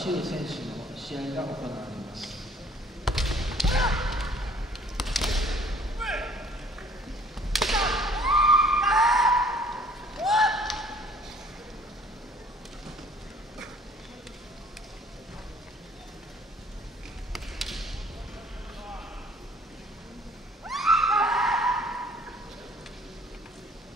修選手の試合が行われます。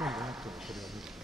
今でなってもこれは見る。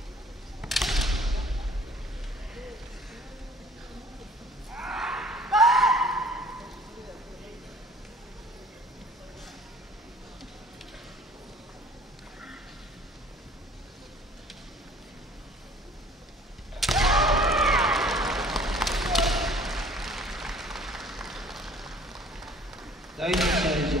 第2試合上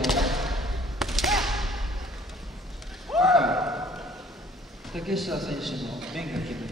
赤竹下選手の面が決ま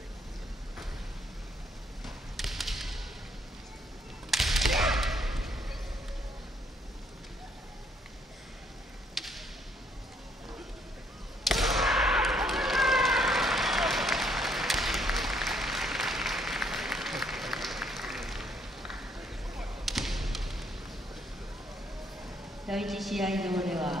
第一試合場では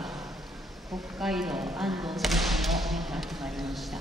北海道安藤選手の面が決まりました。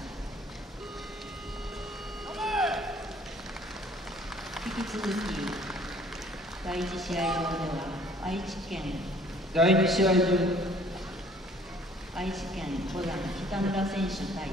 引き続き第一試合場では愛知県第2試合中。愛知県五段北村選手対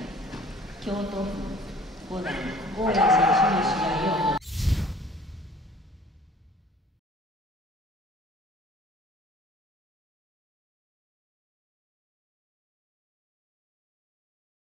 京都府五段郷谷選手の試合を